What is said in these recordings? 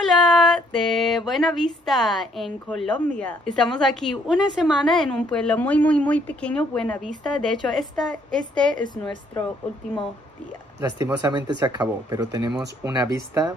Hola de Buena Vista en Colombia. Estamos aquí una semana en un pueblo muy muy muy pequeño, Buena Vista. De hecho, esta, este es nuestro último día. Lastimosamente se acabó, pero tenemos una vista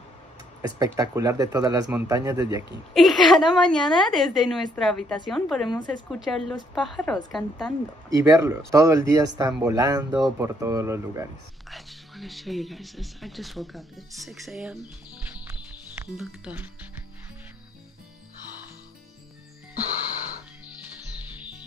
espectacular de todas las montañas desde aquí. Y cada mañana desde nuestra habitación podemos escuchar los pájaros cantando. Y verlos. Todo el día están volando por todos los lugares. I just want to show you guys this. I just woke up. It's 6 a.m. Looked up.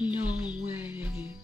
No way.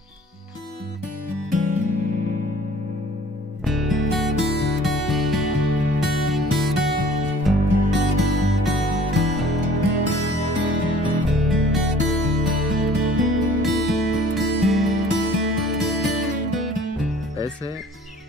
Ese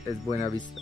es Buena Vista.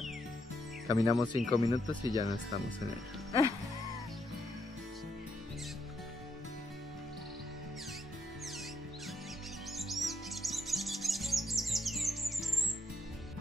Caminamos cinco minutos y ya no estamos en él.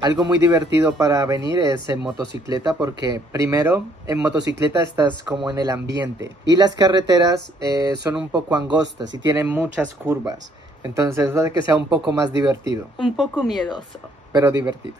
Algo muy divertido para venir es en motocicleta porque primero en motocicleta estás como en el ambiente y las carreteras eh, son un poco angostas y tienen muchas curvas. Entonces hace que sea un poco más divertido, Un poco miedoso. pero divertido.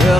Well,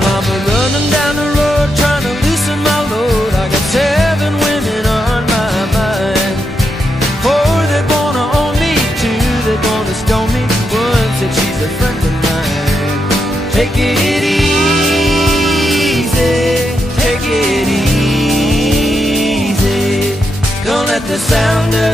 the sound of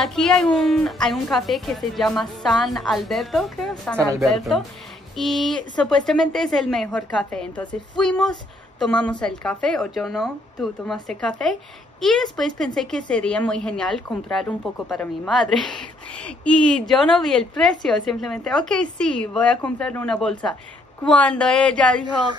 Aquí hay un, hay un café que se llama San Alberto, creo, San, San Alberto. Alberto. Y supuestamente es el mejor café. Entonces fuimos, tomamos el café, o yo no, tú tomaste café. Y después pensé que sería muy genial comprar un poco para mi madre. Y yo no vi el precio, simplemente, ok, sí, voy a comprar una bolsa. Cuando ella dijo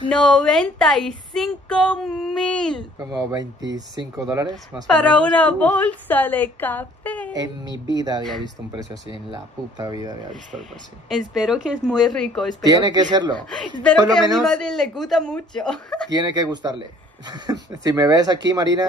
95 mil Como 25 dólares más o para menos. una Uf. bolsa de café. En mi vida había visto un precio así, en la puta vida había visto algo así. Espero que es muy rico. Espero Tiene que serlo. Espero Por lo que a mi madre le gusta mucho. tiene que gustarle. si me ves aquí, Marina,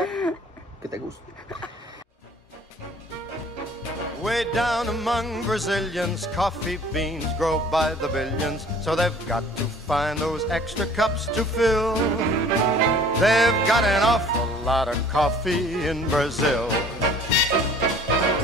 que te guste. Way down among Brazilians, coffee beans grow by the billions, so they've got to find those extra cups to fill. They've got an awful lot of coffee in Brazil.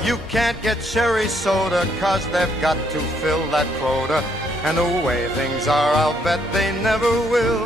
You can't get cherry soda, cause they've got to fill that quota. And the way things are, I'll bet they never will.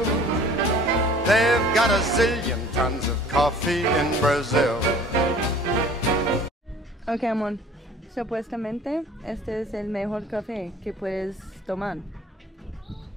They've got a zillion tons of coffee in Brazil. Ok, amor. Supuestamente este es el mejor café que puedes tomar.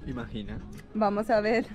Imagina. Vamos a ver.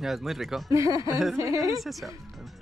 Ya, es muy rico. Sí.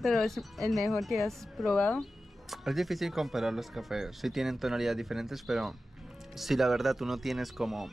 Pero es el mejor que has probado. Es difícil comparar los cafés. Sí tienen tonalidades diferentes, pero si la verdad tú no tienes como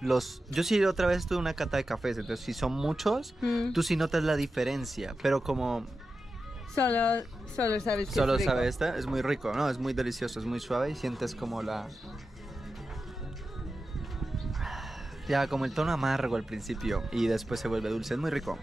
los... Yo sí otra vez tuve una cata de cafés, entonces si son muchos, Mm. tú sí notas la diferencia, pero como Solo, solo sabes que solo es rico. sabe esta, es muy rico, ¿no? Es muy delicioso, es muy suave y sientes como la... Ya, como el tono amargo al principio y después se vuelve dulce, es muy rico.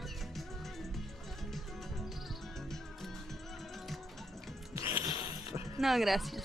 No, gracias.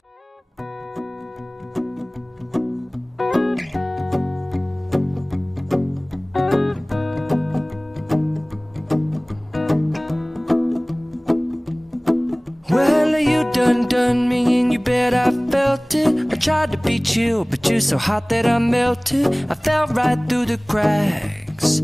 Bet I felt it. I tried to beat you, but you're so hot that I melted. I fell right through the cracks.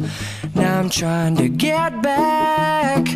Now I'm trying to get back.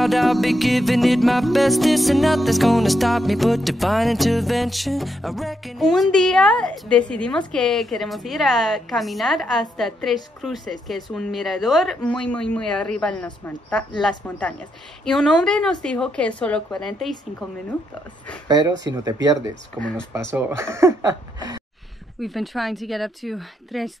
I'll be giving it my best. This and nothing's gonna stop me but divine intervention. I reckon. Un día decidimos que queremos ir a caminar hasta Tres Cruces, que es un mirador muy, muy, muy arriba en las, monta- las montañas. Y un hombre nos dijo que es solo 45 minutos. Pero si no te pierdes, como nos pasó. We've been trying to get up to Tres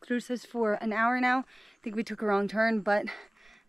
Cruces for an hour now. I think we took a wrong turn, but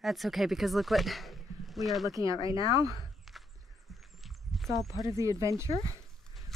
that's okay because look what we are looking at right now. It's all part of the adventure.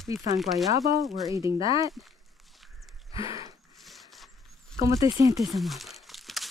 We found guayaba, we're eating that. ¿Cómo te sientes, amor?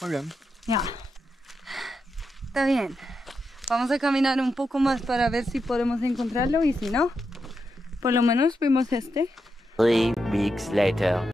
Muy bien. Ya. Está bien. Vamos a caminar un poco más para ver si podemos encontrarlo y si no, por lo menos vimos este. Three weeks later.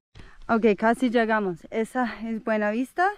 Ok, casi llegamos. Esa es Buena Vista.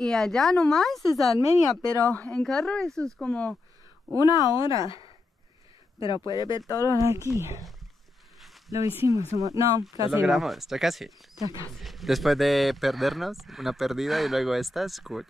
Y allá nomás es Armenia, pero en carro eso es como una hora. Pero puede ver todo de aquí. Lo hicimos. No, Lo casi no. logramos, ya casi. Ya casi. Después de perdernos, una perdida y luego esta, es cool.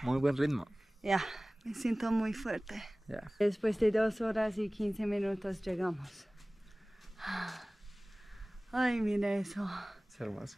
Muy buen ritmo. Ya, me siento muy fuerte. Ya. Después de dos horas y 15 minutos llegamos. Ay, mira eso. Es hermoso.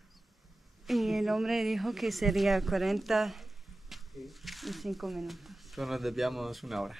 Y el hombre dijo que sería 45 minutos. Solo nos desviamos una hora.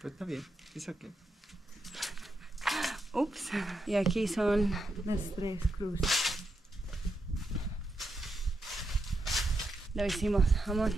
Pues está bien, es ok. Ups. Y aquí son las tres cruces. Lo hicimos, amor.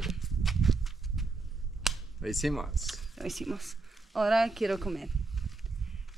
Lo hicimos. Lo hicimos. Ahora quiero comer.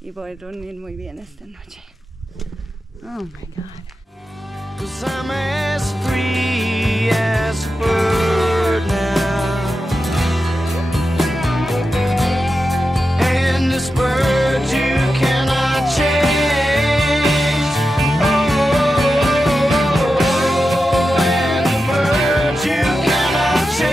Y voy a dormir muy bien esta noche. Oh my god. Cause I'm as free as a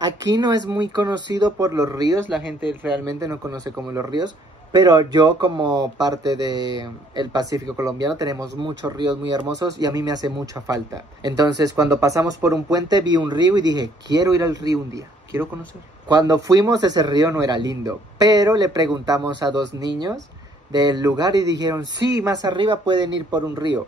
Aquí no es muy conocido por los ríos, la gente realmente no conoce como los ríos, pero yo como parte de el Pacífico colombiano tenemos muchos ríos muy hermosos y a mí me hace mucha falta. Entonces cuando pasamos por un puente vi un río y dije, quiero ir al río un día, quiero conocer. Cuando fuimos ese río no era lindo, pero le preguntamos a dos niños del lugar y dijeron, sí, más arriba pueden ir por un río.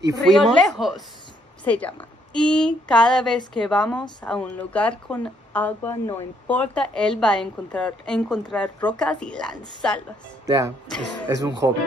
Y Río fuimos... Lejos se llama. Y cada vez que vamos a un lugar con agua, no importa, él va a encontrar, encontrar rocas y lanzarlas. Ya, es, es un hobby.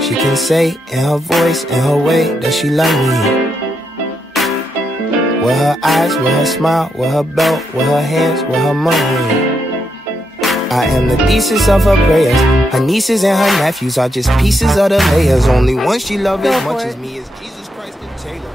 She can say in her voice, in her way, that she like me. With her eyes, with her smile, with her belt, with her hands, with her money. I am the thesis of her prayers. Her nieces and her nephews are just pieces of the layers. Only one she loves as much as me is Jesus Christ and Taylor.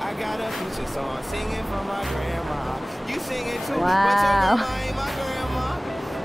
I got a future song singing for my grandma. You sing it too, but your Wow. grandma ain't my grandma.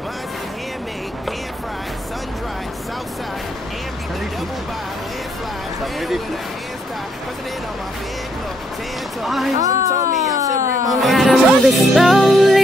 Mine's is handmade, pan fried, sun dried, south side, ambi, double by, landslide, man with a hands tied, president of my fan club, Santa. Mom told me I should bring my Gotta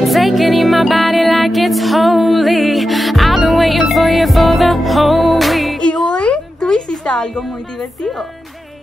move it in my body like it's holy. I've been waiting for you for the whole week. Y hoy tú hiciste algo muy divertido.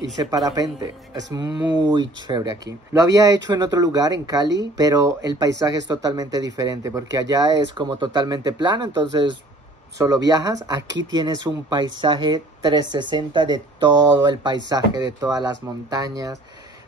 Hice parapente. Es muy chévere aquí. Lo había hecho en otro lugar, en Cali, pero el paisaje es totalmente diferente porque allá es como totalmente plano, entonces solo viajas. Aquí tienes un paisaje 360 de todo el paisaje, de todas las montañas.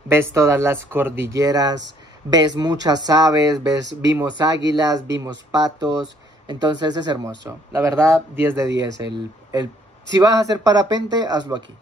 Ves todas las cordilleras, ves muchas aves, ves, vimos águilas, vimos patos. Entonces es hermoso. La verdad, 10 de 10. El, el, si vas a hacer parapente, hazlo aquí.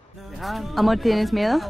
Amor, ¿tienes miedo?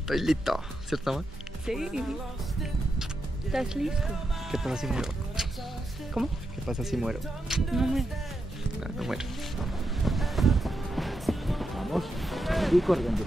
Estoy listo, ¿cierto, amor? Sí. ¿Estás listo? ¿Qué pasa si muero? ¿Cómo? ¿Qué pasa si muero? No me... No, no muero. Vamos. Y corriendo.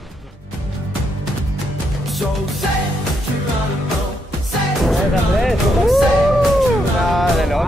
Nada de loco.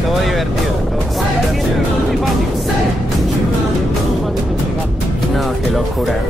Todo divertido. Todo divertido. No, qué locura.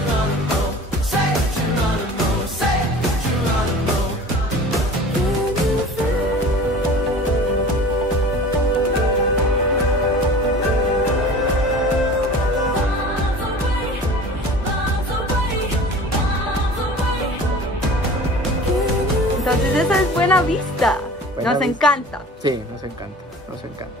Pues esa es buena vista. Buena nos vista. encanta. Sí, nos encanta, nos encanta.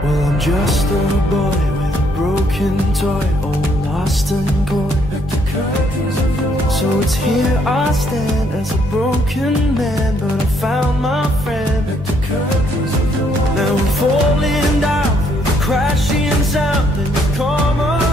Well, I'm just a boy with a broken toy, all lost and caught. So it's here I stand as a broken man, but I found my friend. Now I'm falling down. crashing sound in the coma.